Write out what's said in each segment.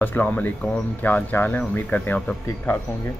वालेकुम क्या हाल चाल है? उम्मीद करते हैं आप सब ठीक ठाक होंगे।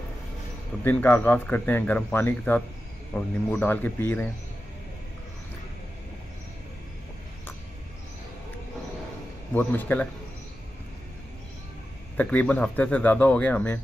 तो दिन का आगाज़ करते हैं गर्म पानी के साथ और नींबू डाल के पी रहे हैं। बहुत मुश्किल है। तकरीबन हफ़्ते से ज़्यादा हो गया हमें।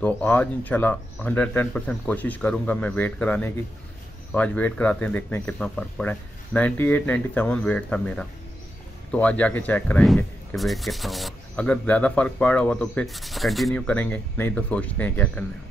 तो आज इंशाल्लाह हंड्रेड टेन परसेंट कोशिश करूँगा मैं वेट कराने की। तो आज वेट कराते हैं, देखते हैं कितना फ़र्क पड़ा है। Ninety eight ninety seven weight था मेरा। तो आज जाके चेक कराएँगे कि वेट कितना हुआ। अगर ज़्यादा फ़र्क पड़ रहा हुआ तो फिर कंटिन्यू करेंगे, नहीं तो सोचते हैं क्या करना है।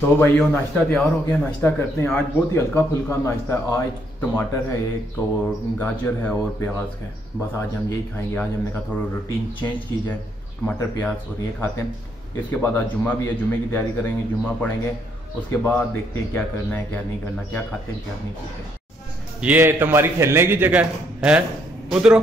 तो भाइयों, नाश्ता तैयार हो गया, नाश्ता करते हैं। आज बहुत ही हल्का फुल्का नाश्ता आज टमाटर है एक और, गाजर है और प्याज है। बस आज हम यही खाएँगे। आज हमने कहा थोड़ा रूटीन चेंज की जाए टमाटर, प्याज और ये खाते हैं। इसके बाद आज जुम्मा भी है। जुम्मे की तैयारी करेंगे, जुम्मा पढ़ेंगे। उसके बाद देखते हैं क्या करना है, क्या नहीं करना, क्या खाते हैं, क्या नहीं खाते ये तुम्हारी खेलने की जगह है? उधरो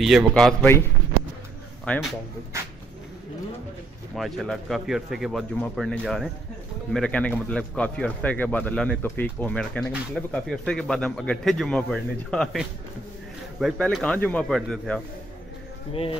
ये वकास भाई। आए माशाल्लाह काफ़ी अरसे के बाद जुमा पढ़ने जा रहे हैं। मेरा कहने का मतलब काफ़ी अरसे के बाद अल्लाह ने तोफीक ओ मेरा कहने का मतलब काफ़ी अरसे के बाद हम इकट्ठे जुमा पढ़ने जा रहे हैं। भाई पहले कहाँ जुमा पढ़ते थे आप? मैं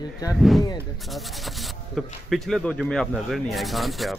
ये चाहती नहीं है तो पिछले दो जुमे आप नज़र नहीं आए कहाँ थे आप?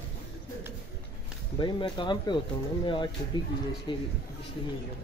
भाई मैं काम पे होता हूँ ना मैं आज छुट्टी की है इसलिए इसलिए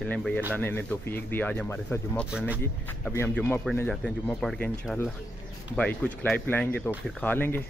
चलें भाई अल्लाह ने इन्हें तोफ़ीक दी आज हमारे साथ जुम्मा पढ़ने की। अभी हम जुम्मा पढ़ने जाते हैं जुम्मा पढ़ के इंशाल्लाह भाई कुछ खिलाई पिलाएँगे तो फिर खा लेंगे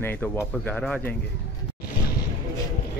नहीं तो वापस घर आ जाएँगे।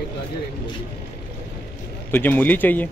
एक गाजर एक मूली। तुझे मूली चाहिए?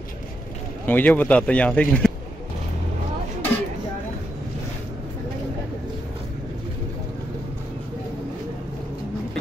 मुझे बताता यहाँ से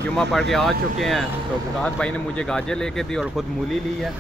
जुम्मा पढ़ के आ चुके हैं। तो विकास भाई ने मुझे गाजर लेके दी और ख़ुद मूली ली है।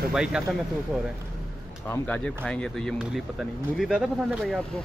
तो भाई कैसा महसूस हो रहा है? हम गाजर खाएँगे तो ये मूली पता नहीं। मूली ज़्यादा पसंद है भाई आपको?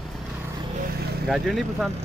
गाजर नहीं पसंद?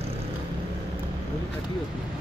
मूली खट्टी होती है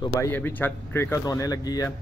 तो भाई अभी छत क्रिकेट होने लगी है।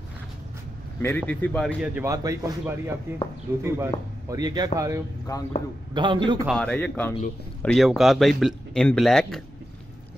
मेरी तीसरी बारी है। जवाब भाई, कौन सी बारी है आपकी? दूसरी बार। और ये क्या खा रहे हो? गांगलू। गांगलू खा रहा है ये गांगलू। और ये अवकाश भाई इन ब्लैक।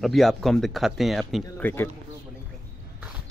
अभी आपको हम दिखाते हैं अपनी क्रिकेट।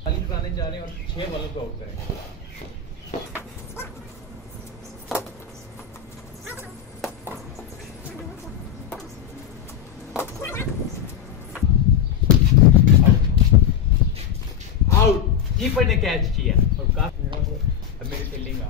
जा रहे हैं और छह बॉलों पे आउट करेंगे कीपर ने कैच किया और काफ़ी अब मेरी फील्डिंग आ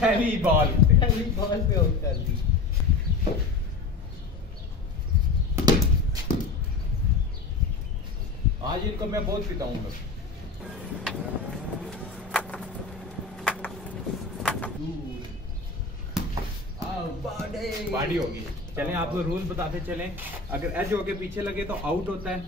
पहली बॉल पहली बॉल पे आउट कर दी आज इनको मैं बहुत पिटाऊँगा। बाडी। होगी। चलें आपको रूल बताते चलें। अगर एज होके पीछे लगे तो आउट होता है।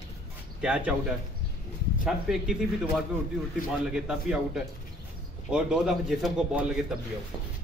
कैच आउट है। छत पे किसी भी दीवार पे उड़ती उड़ती बॉल लगे तब भी आउट है। और दो दफ़ा जिसम को बॉल लगे तब भी आउट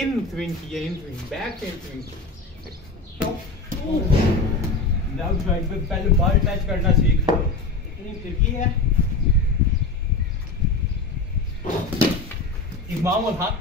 इन स्विंग किए इन स्विंग बैक से इन स्विंग डाउट ड्राइव पे पहले बॉल टच करना सीख इतनी ट्रिकी है। इमाम और हक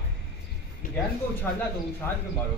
गेंद को उछालना तो उछाल के मारो।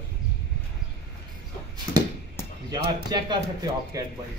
यार चेक कर सकते हो आप कैट बॉल।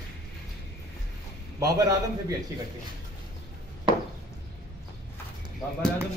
बाबर आज़म से भी अच्छी करते हैं। बाबर आज़म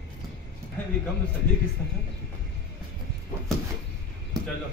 ये कम तो सही किस तरह चलो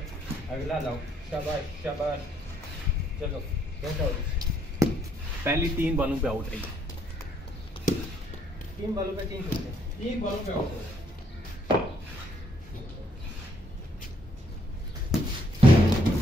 अगला लाओ। शाबाश शाबाश। चलो पहली तीन बॉलों पे आउट रही। तीन बॉलों पे तीन छूटे तीन बॉलों पे आउट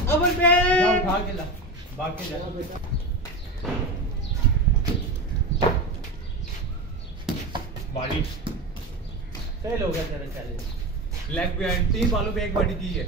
अबर पे उठा के ला बाकी जा। बॉडी फेल हो गया तेरा चैलेंज लेग बिहाइंड तीन बॉलों पे एक बॉडी की है.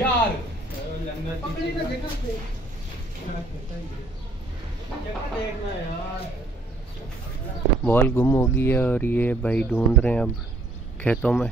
यार. पकड़ी ना देखा देखना यार. बॉल गुम हो गई है और ये भाई ढूंढ रहे हैं अब खेतों में.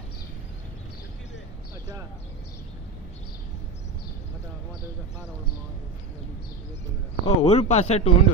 और पासे टूंड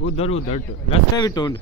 उधर उधर रस्ते भी टूंड।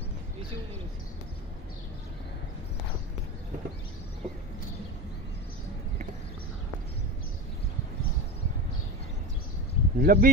लब्बी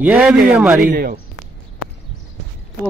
ये भी है हमारी।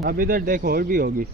अब इधर देखो और भी होगी।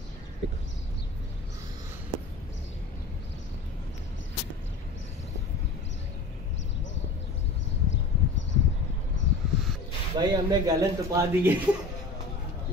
भाई हमने गैलन टपा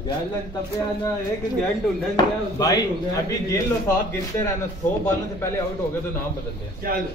दिए गैलन तपिया ना एक घंटे ढूंढन गया भाई अभी गिन लो साथ गिनते रहना। सौ बालों से पहले आउट हो गए तो नाम बदल दिया चल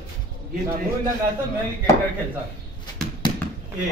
मैं ना गाता मैं क्रिकेट खेलता ये।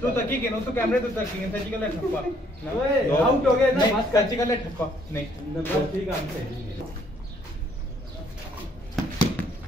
तू तकी के तू कैमरे तो तकी सची गल ठप्पा। आउट हो गए ना नहीं गल ठप्पा नहीं। ठीक है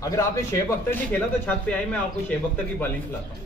अगर आपने शेब अख्तर की खेला तो छत पे आई मैं आपको शेब अख्तर की बॉलिंग खिलाता हूँ।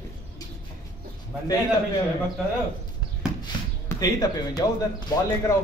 सही तपे हुए। जाओ उधर बॉल लेकर आओ।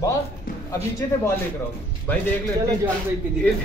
बॉल अब नीचे से बॉल लेकर आओ। भाई देख लो इस,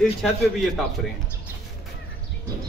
इस छत पे भी ये तप रहे हैं।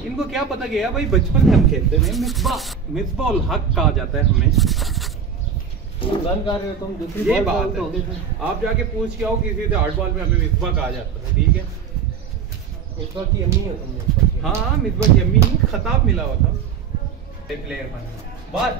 इनको क्या पता गया भाई बचपन से हम खेलते हैं। मिसबा मिसबा उल हक कहा जाता है हमें। कर रहे हो तुम दूसरी ये बात हो। आप जाके पूछ के आओ किसी से हार्ड बॉल में हमें मिसबा कहा जाता है ठीक है? वक्त की अम्मी हो। हाँ मिसबा की अम्मी खताब मिला हुआ था। प्लेयर बन बस।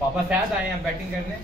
पापा शायद आए हैं बैटिंग करने।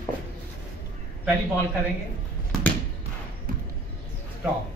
पहली बॉल करेंगे। स्टॉप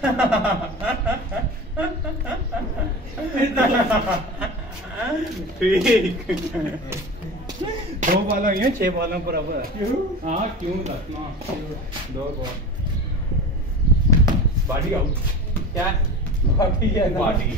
ठीक दो बॉल हुई हैं छह बॉलों बराबर हाँ क्यों रखना दो बॉल बॉडी आउट क्या बाकी है। बॉडी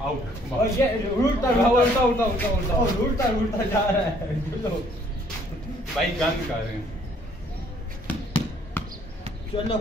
आउट और ये उल्टा उल्टा उल्टा उल्टा उल्टा उल्टा जा रहा है भाई गंद कर रहे हैं चलो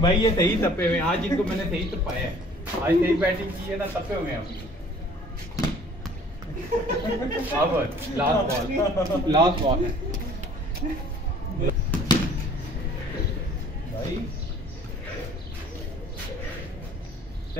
भाई ये सही तपे हुए आज इनको मैंने सही तपाया है। आज सही बैटिंग की है ना, तपे हुए हैं अब लास्ट बॉल लास्ट बॉल है। भाई।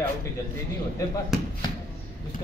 आउट जल्दी नहीं होते, पर।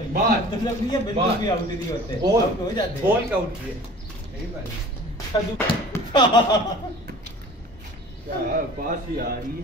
बात मतलब ये बिल्कुल बात। भी आउट नहीं होते। बॉल। हो जाते बॉल का आउट किए सही बात क्या पास ही आ रही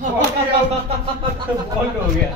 बॉल गया।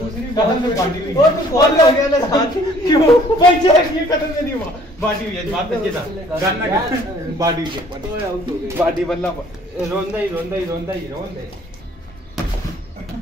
दूसरी बॉल बॉल में में बाटी हुई। वो तो बॉल हो गया ना साथ। क्यों? पंचे ये कदम नहीं हुआ। बाटी हुई है बात सच्ची था। गाना बाटी हुई। है तो हो बाटी बल्ला रोंदा ही रोंदा ही रोंदा ही रोंदे हाँ।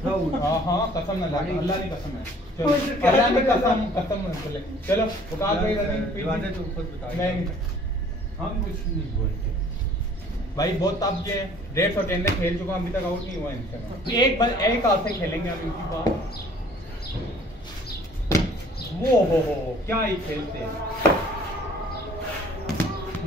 हाँ कसम ना लागे अल्लाह की कसम है। तो क्या अल्लाह की कसम कसम चलो। बुकार भाई रनिंग पीट वादे तो खुद बता मैं नहीं हम कुछ नहीं बोलते। भाई बहुत तब के डेढ़ सौ टेन में खेल चुका अभी तक आउट नहीं हुआ इनसे। एक बार एक हाथ से खेलेंगे हम इनकी बात वो हो हो क्या ही खेलते हैं।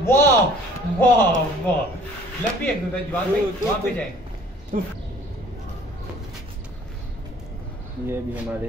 वाह वाह वाह। लंबी एक्सरसाइज जवाब भाई तो- तो- पे तो- ये भी हमारे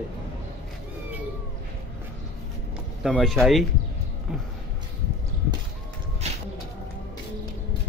तमाशाई।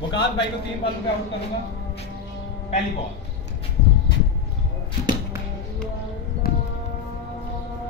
वकास भाई को तीन बॉलों पे आउट करूँगा। पहली बॉल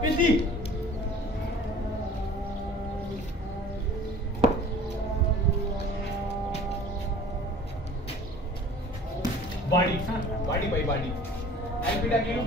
पिल्ली बॉडी। बॉडी, भाई बॉडी। एलपीडब्ल्यू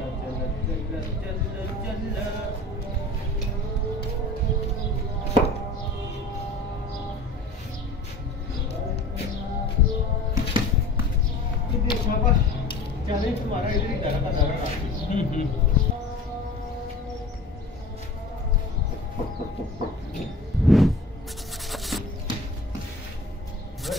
चैलेंज तुम्हारा इधर ही धरा का धरा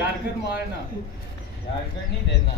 झारखंड मारना झारखंड नहीं देना।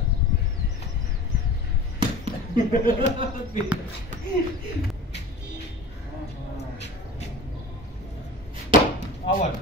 आवाज़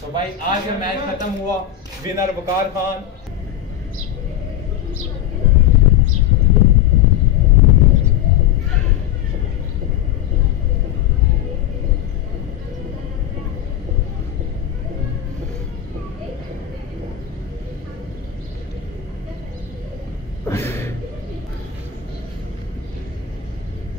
तो भाई आज मैच खत्म हुआ। विनर वकार खान।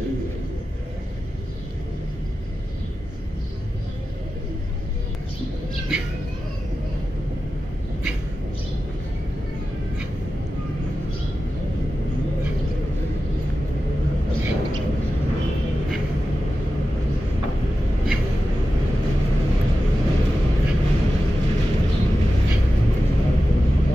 सही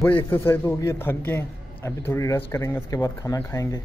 वही एक्सरसाइज होगी गई थक गए अभी थोड़ी रेस्ट करेंगे, उसके बाद खाना खाएँगे।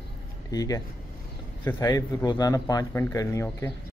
ठीक है? एक्सरसाइज रोज़ाना पाँच मिनट करनी है ओके